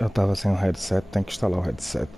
Eu tava sem o headset, tem que instalar o headset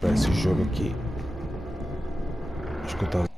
para esse jogo aqui. Escutar é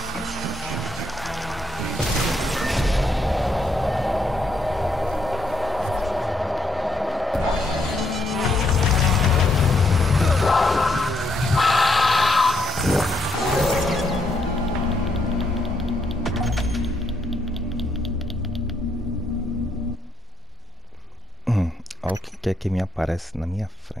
que me aparece na minha frente.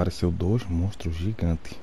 Apareceu dois monstros gigantes.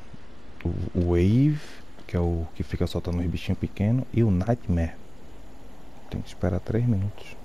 O, Wave, que é o que fica soltando os bichinhos pequenos, e o Nightmare. Tem que esperar 3 minutos.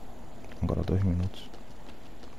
Agora 2 minutos.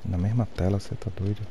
Na mesma tela, você tá doido?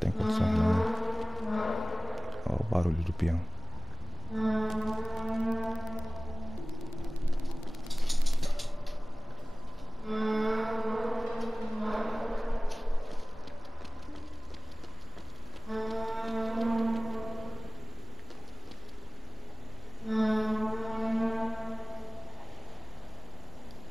Tem condições não. Olha o barulho do peão.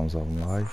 Usar um live.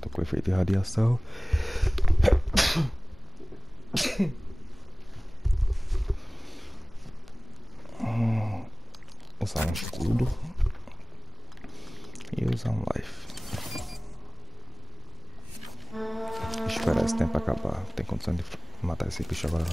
Tô com efeito de radiação. usar um escudo e usar um life. Esperar esse tempo acabar. Tem condição de esse bicho agora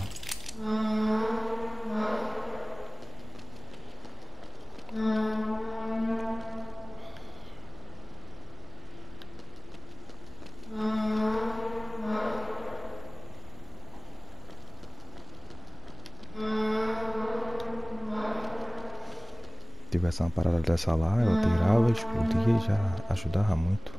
tivesse uma parada dessa lá, ela tirava, explodia e já ajudava muito.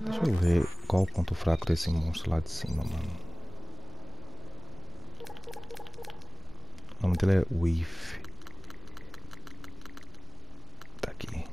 Deixa eu ver qual o ponto fraco desse monstro lá de cima, mano. O nome dele é Weave. Tá aqui.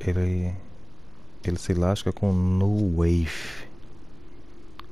Ele Ele se lasca com No Wave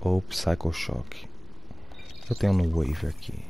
ou Psycho Shock. Eu tenho No Wave aqui.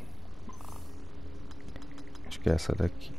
Acho que é essa daqui.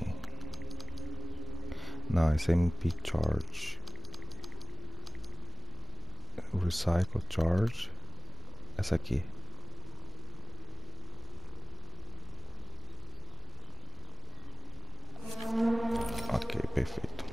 Não, esse é MP Charge. Recycle Charge. Essa aqui. Ok, perfeito.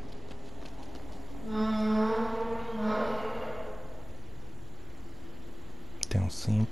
Tem um 5.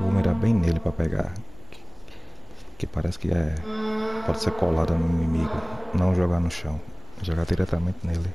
Vou mirar bem nele para pegar. Que parece que é. Pode ser colada no inimigo. Não jogar no chão. Jogar diretamente nele.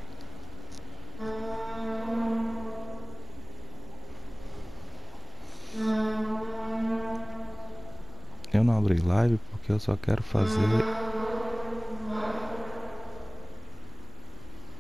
Eu não abri live porque eu só quero fazer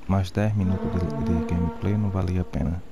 mais 10 minutos de, de gameplay não valia a pena.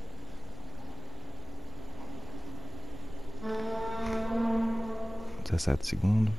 Dezessete segundos.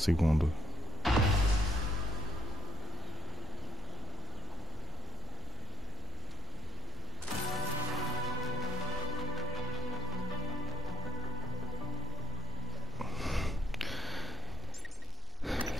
Segundo.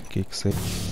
que que você...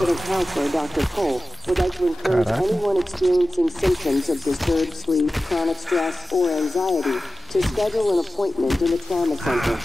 resident counselor, Dr. Cole, would like to encourage Caraca. anyone experiencing symptoms of disturbed sleep, chronic stress, or anxiety to schedule an appointment in the trauma center.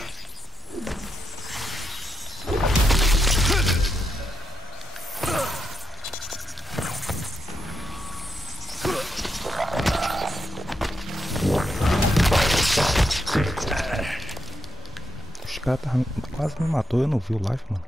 Os caras tavam- quase me matou, eu não vi o live, mano.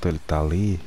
Enquanto ele tá ali,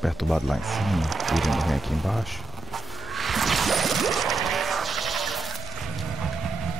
perturbado lá em cima, irando vem aqui embaixo.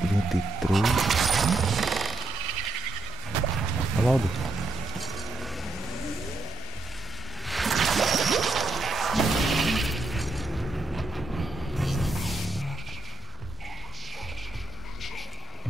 23. Logo.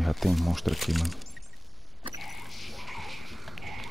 Já tem monstro aqui, mano.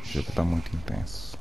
O jogo tá muito intenso.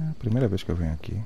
É a primeira vez que eu venho aqui.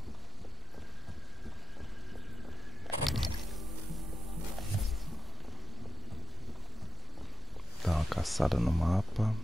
Dá uma caçada no mapa.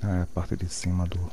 Ah, é a parte de cima do.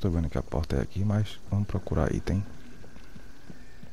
Tô vendo que a porta é aqui, mas vamos procurar item.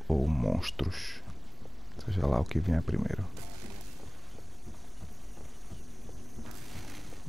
Ou monstros. Seja lá o que vier primeiro.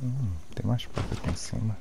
Hum, tem mais porta aqui em cima.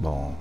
Bom.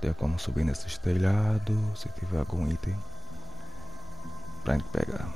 Tem como subir nesse telhado se tiver algum item pra gente pegar.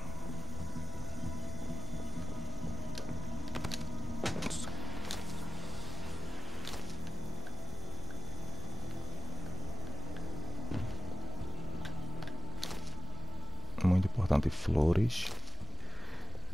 Muito importante flores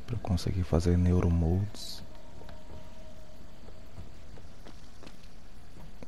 para conseguir fazer neuromodes.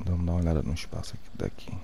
Vamos dar uma olhada no espaço aqui daqui. Não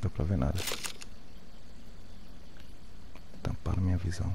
deu pra ver nada. Tamparam minha visão.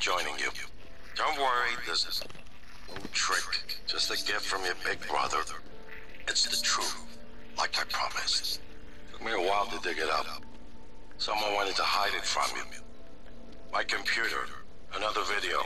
Joining you. Don't worry, this is no trick. Just a gift from your big brother. It's the truth, like I promised. Took me a while to dig it up. Someone wanted to hide it from you. My computer, another video.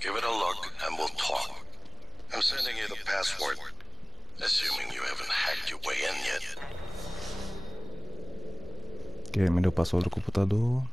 Give it a look and we'll talk. I'm sending you the password, assuming you haven't hacked your way in yet. Ok, me deu password do computador.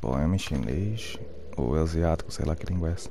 Poema em chinês. Ou asiático, sei lá que língua é essa.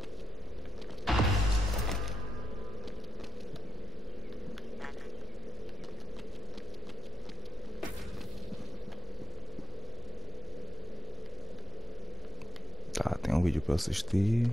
Tá, tem um vídeo pra assistir.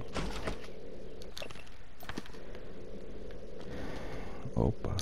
Opa.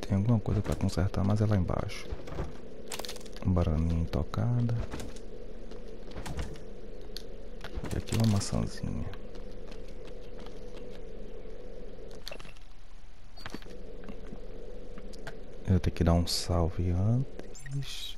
Tem alguma coisa pra consertar, mas é lá embaixo. Um baraninho tocada. E aqui uma maçãzinha. Eu tenho que dar um salve antes.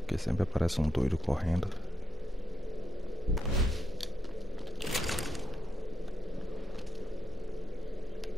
Porque sempre aparece um doido correndo.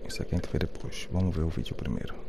Isso aqui a gente vê depois. Vamos ver o vídeo primeiro.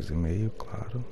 Ver os e-mails, claro.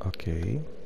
Ok.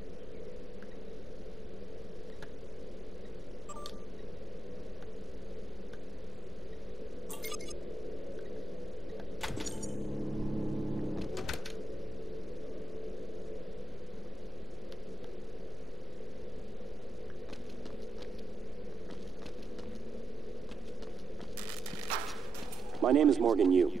Is Morgan Yu.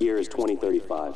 Year is 2035.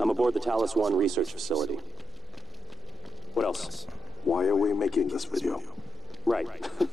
I'm aboard the Talus One research facility. What else? Why are we making this video? Right.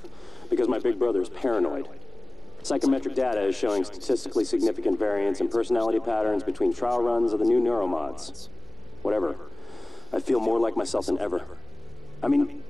because my big brother is paranoid. Psychometric data is showing statistically significant variance in personality patterns between trial runs of the new neuromods. Whatever. I feel more like myself than ever. I mean,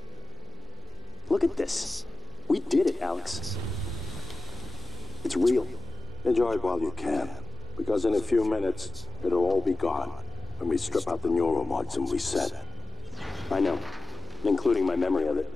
look at this. We did it, Alex. It's real. Enjoy it while you can, because in a few minutes, it'll all be gone when we strip out the neuromods and reset. I know, including my memory of it.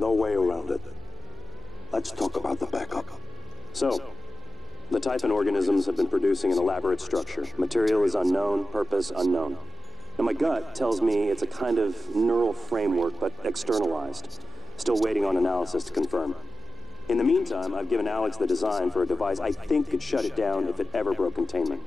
No way around it. Let's talk about the backup. So, the Typhon organisms have been producing an elaborate structure. Material is unknown, purpose unknown. And my gut tells me it's a kind of neural framework, but externalized. Still waiting on analysis to confirm. In the meantime, I've given Alex the design for a device I think could shut it down if it ever broke containment.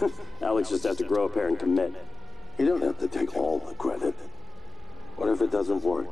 Alex just has to grow a pair and commit. You don't have to take all the credit. What if it doesn't work?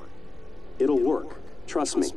It'll work. Trust me.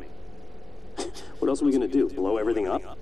what else are we gonna do? Blow everything up?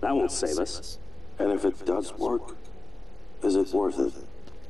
That won't save us. And if it does work, is it worth it?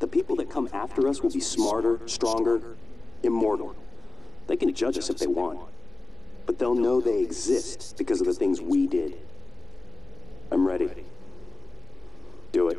The people that come after us will be smarter, stronger, immortal. They can judge us if they want. But they'll know they exist because of the things we did. I'm ready. Do it.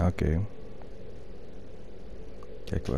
Ok. O que é que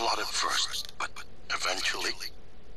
a lot at first, but eventually,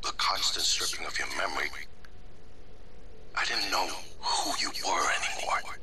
the constant stripping of your memory. I didn't know who you were anymore.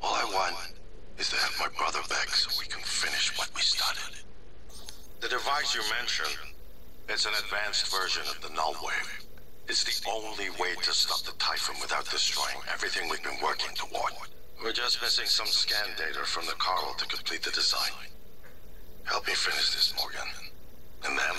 All I want is to have my brother back so we can finish what we started. The device you mentioned, it's an advanced version of the null wave. It's the only way to stop the Typhon without destroying everything we've been working toward. We're just missing some scan data from the Carl to complete the design. Help me finish this, Morgan. And then,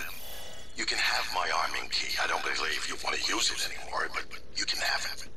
you can have my arming key. I don't believe you want to use it anymore, but you can have it.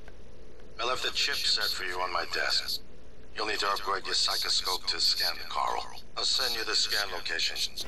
I left the chip set for you on my desk. You'll need to upgrade your psychoscope to scan the Carl. I'll send you the scan locations.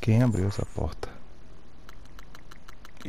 Quem abriu essa porta?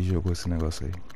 Jogou esse negócio aí?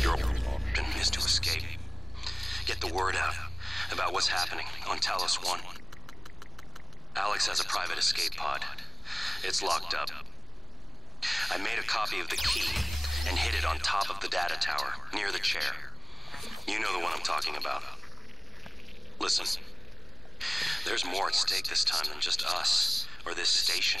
Time than just us, or this station.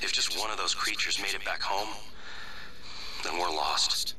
If just one of those creatures made it back home, then we're lost.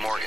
Morgan,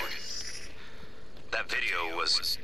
that video was.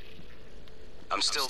I'm still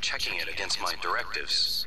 checking it against my directives.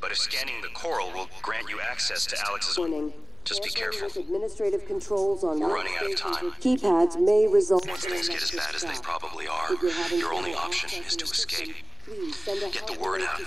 But if scanning the coral will grant you access to Alex's. Warning. Just be careful. administrative controls on We're running out of time. Keypads may result Once things get as bad as they probably are, If you're having your only option is to escape. Please send a Get the word out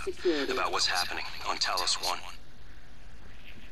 about what's happening on Talos 1.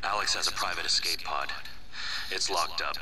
Alex has a private escape pod. It's locked up.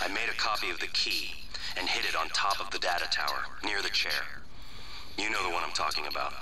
I made a copy of the key and hid it on top of the data tower, near the chair. You know the one I'm talking about.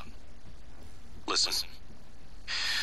Listen,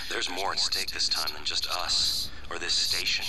there's more at stake this time than just us, or this station.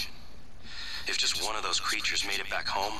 If just one of those creatures made it back home,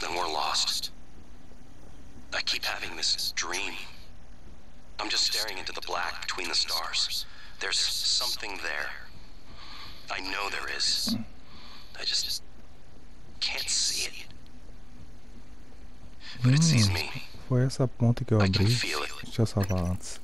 then we're lost. I keep having this dream. I'm just staring into the black between the stars. There's something there. I know there is. I just can't see it. But it sees me. Foi essa ponte que eu I abri. can feel it. Deixa eu salvar antes.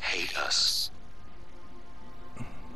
Hate us.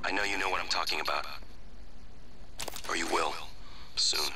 I know you know what I'm talking about. Or you will. Soon.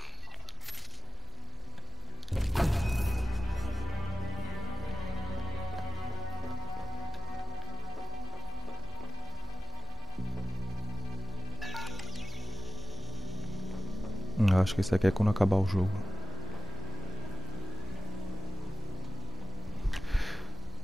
Eu acho que isso aqui é quando acabar o jogo.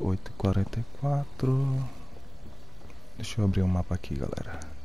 Oito e quarenta e quatro. Deixa eu abrir o mapa aqui, galera.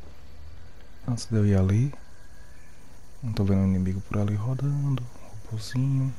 Antes de eu ir ali. Não tô vendo inimigo por ali rodando. Robôzinho.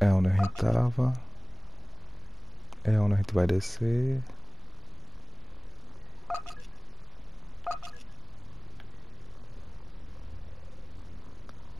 É, é onde a gente tava. É onde a gente vai descer.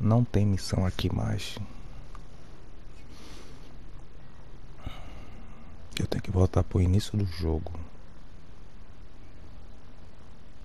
Não tem missão aqui mais. Eu tenho que voltar pro início do jogo.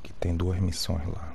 Que tem duas missões lá.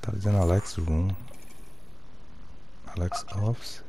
Tá dizendo Alex Room. Alex Office.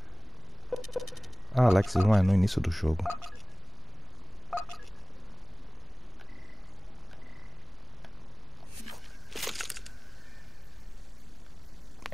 Ah, Alex Room é no início do jogo.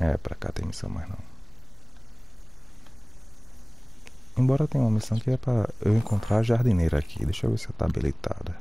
É, pra cá tem missão mais não. Embora tenha uma missão que é pra eu encontrar a jardineira aqui. Deixa eu ver se ela tá habilitada.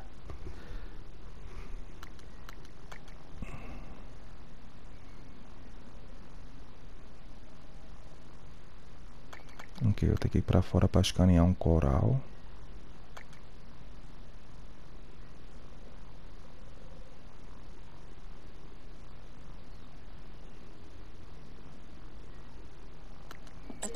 Ok, eu tenho que ir pra fora pra escanear um coral.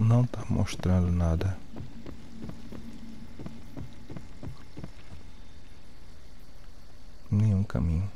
Não tá mostrando nada. Nenhum caminho.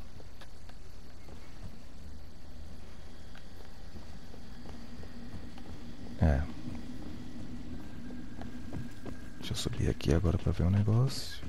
É. Deixa eu subir aqui agora pra ver um negócio.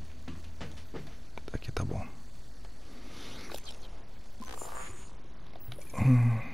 Aqui tá bom. Hum.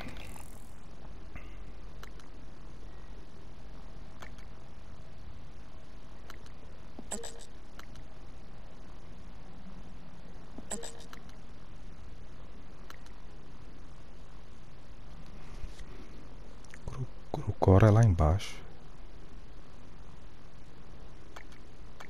Cora é lá embaixo.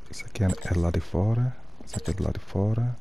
Esse aqui é, é lá de fora. Esse aqui é do lado de fora.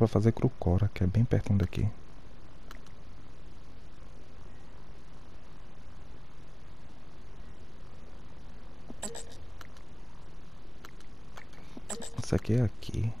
Pra fazer Crucora, que é bem pertinho daqui. Esse aqui é aqui.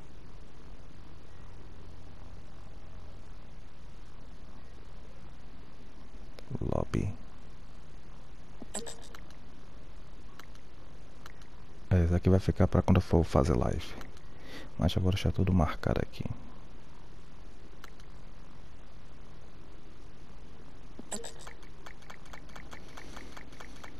Lobby. É, esse aqui vai ficar para quando eu for fazer live. Mas já vou deixar tudo marcado aqui.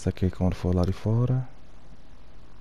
Esse aqui é quando for lá de fora.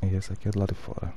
E esse aqui é do lado de fora.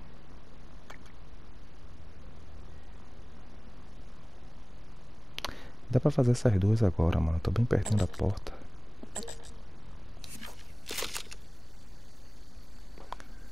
Dá pra fazer essas duas agora, mano. Tô bem pertinho da porta.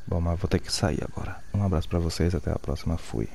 Bom, mas vou ter que sair agora. Um abraço pra vocês, até a próxima. Fui.